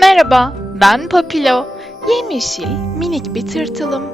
Merhaba, ben Papilo. Yemyeşil, minik bir tırtılım.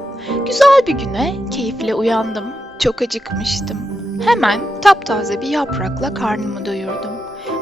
Güzel bir güne keyifle uyandım. Çok acıkmıştım. Hemen taptaze bir yaprakla karnımı doyurdum.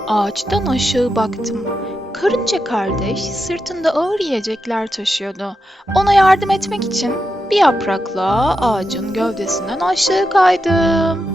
Ağaçtan aşağı baktım. Karınca kardeş sırtında ağır yiyecekler taşıyordu. Ona yardım etmek için bir yaprakla ağacın gövdesinden aşağı kaydım.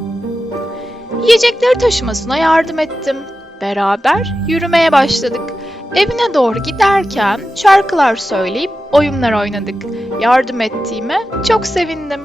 Yiyecekleri taşımasına yardım ettim. Beraber yürümeye başladık. Evine doğru giderken şarkılar söyleyip oyunlar oynadık. Yardım ettiğime çok sevindim.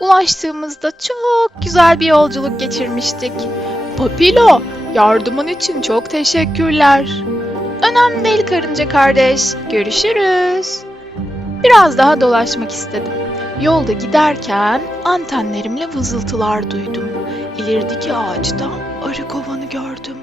Ulaştığımızda çok güzel bir yolculuk geçirmiştik. Papilo, yardımın için çok teşekkürler. Önemli değil karınca kardeş. Görüşürüz. Biraz daha dolaşmak istedim. Yolda giderken antenlerimle vızıltılar duydum. İlerideki ağaçta arı kovanı gördüm.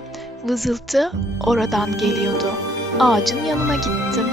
Vızıltı oradan geliyordu. Ağacın yanına gittim.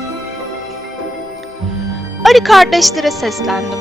Arı kardeşlere seslendim.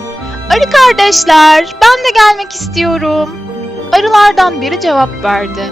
Arı kardeşler, ben de gelmek istiyorum. Arılardan biri cevap verdi.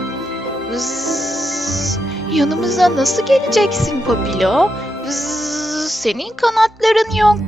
Vızz, yanımıza nasıl geleceksin Papilo? Vızz, senin kanatların yok.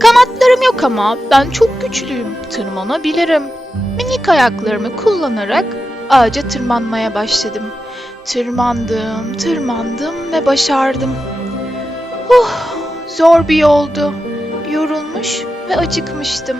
Kanatlarım yok ama ben çok güçlüyüm, tırmanabilirim. Minik ayaklarımı kullanarak ağaca tırmanmaya başladım. Tırmandım, tırmandım ve başardım. Huh, zor bir yoldu. Yorulmuş ve acıkmıştım.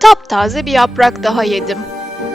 Taptaze bir yaprak daha yedim.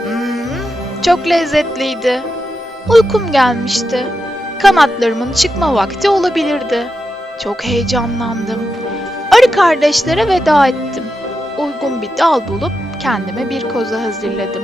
Hmm, çok lezzetliydi. Uykum gelmişti. Kanatlarımın çıkma vakti olabilirdi. Çok heyecanlandım. Arı kardeşlere veda ettim. Uygun bir dal bulup kendime bir koza hazırladım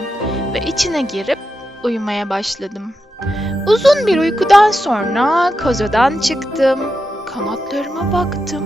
ve içine girip uyumaya başladım. Uzun bir uykudan sonra kozadan çıktım. Kanatlarıma baktım.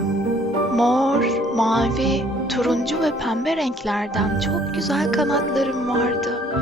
Mor, mavi, turuncu ve pembe renklerden çok güzel kanatlarım vardı.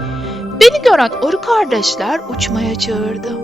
Beni gören arı kardeşler uçmaya çağırdı.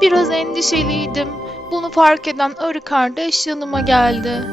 Biraz endişeliydim. Bunu fark eden arı kardeş yanıma geldi.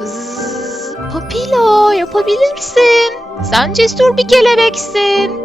Vızz, Papilo yapabilirsin. Sen cesur bir kelebeksin.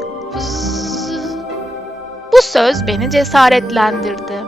Bu söz beni cesaretlendirdi.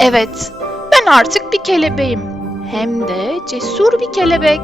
Evet, ben artık bir kelebeğim. Hem de cesur bir kelebek.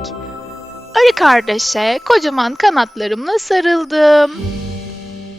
Arı kardeşe kocaman kanatlarımla sarıldım.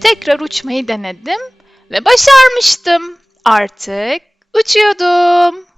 Tekrar uçmayı denedim ve başarmıştım. Artık uçuyordum.